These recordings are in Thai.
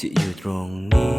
จะอยู่ตรงนี้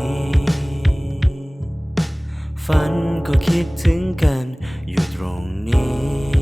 ฝันก็คิดถึงกันอยู่ตรงนี้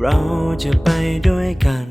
เราจะไปด้วยกัน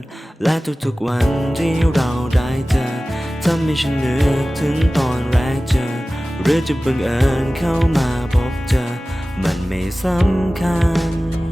และทุกๆวันที่เราได้เจอทำให้ฉันนึกถึงตอนแรกเจอ หรือจะบังเอิญเข้ามาพบเจอ มันไม่สำคัญ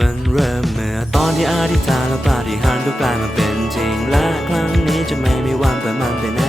มันเริ่มเมื่อตอนที่อธิษฐานแล้วปาฏิหาริย์ก็กลายมาเป็นจริง และครั้งนี้จะไม่มีวันปิดมันไปไหน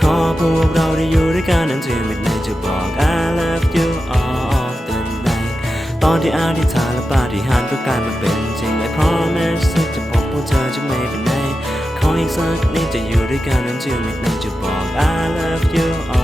ขอพวกเราได้อยู่ด้วยกันนั้นที่มิดในจะบอก I love you all of the night ตอนที่อธิษฐานและปาฏิหาริย์ก็กลายมาเป็นจริง I promise จะพบพวกเธอจะไม่ไปไหนขออีกสักนิดจะอยู่ด้วยกันนั้นที่มิดในจะบอก I love you all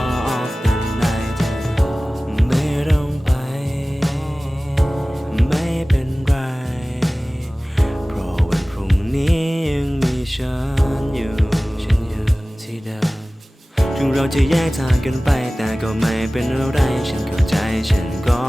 ถึงเราจะแยกทางกันไป แต่ก็ไม่เป็นอะไร ฉันเข้าใจฉันก็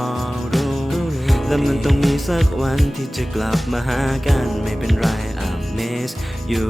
รู้ และมันต้องมีสักวันที่จะกลับมาหากันไม่เป็นไร I miss you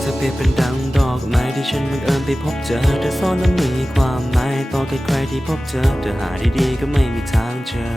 เธอเปรียบเป็นดังดอกไม้ที่ฉันบังเอิญไปพบเจอเธอซ่อนและมีความหมายต่อใครๆที่พบเจอเธอหาดีๆก็ไม่มีทางเจอ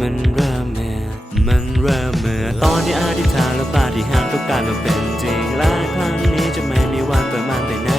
มันเริ่มเมื่อมันเริ่มเมื่อตอนที่อธิษฐานแล้วปาฏิหาริย์ก็กลายมาเป็นจริงและครั้งนี้จะไม่มีวันเปิดมันไปไหน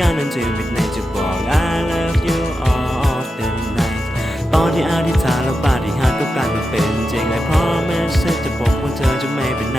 กันนั้นจะมิดในจะบอก I love you all of the night ตอนที่อาธิษฐานแล้วปาฏิหาริย์ก็กลายมาเป็นจริง I promise จะบอกว่าเธอจะไม่ไปไหน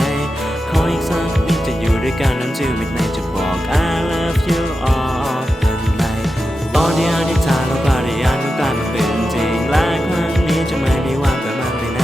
ขออีกสักนิดจะอยู่ด้วยกันนั้นจะมิดในจะบอก I love you all of the night ตอนที่อาธิษฐานแล้วปาฏิหาริย์ก็กลายมาเป็นจริงและครั้งนี้จะไม่มีวันเปิดมันไปไหน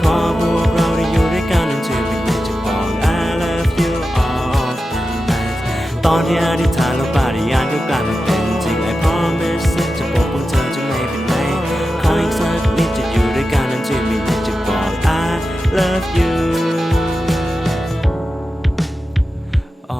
ขอพวกเราได้อยู่ด้วยกันนั้นจะมิดในจะบอก I love you all of the night ตอนที่อธิษฐานแล้วปาฏิหา ก็กลายมาเป็นจริง I promise จะบอกว่าเธอจะไม่เป็นไหนขออีกสักนิดจะอยู่ด้วยกันนั้นจะมิดในจะบอก I love you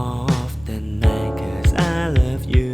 of the night cause I love you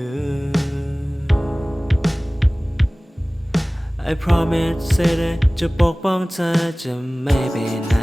I promise เสร็จจะปกป้องเธอจะไม่ไปไหน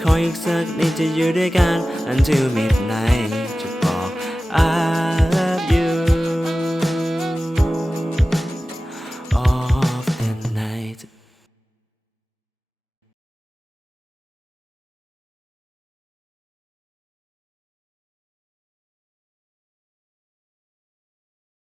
ขออีกสักนิดจะอยู่ด้วยกัน until midnight